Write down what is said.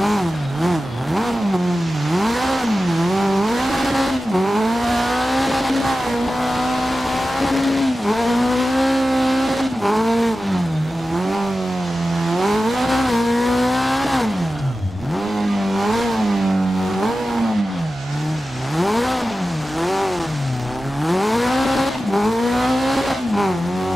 Wow.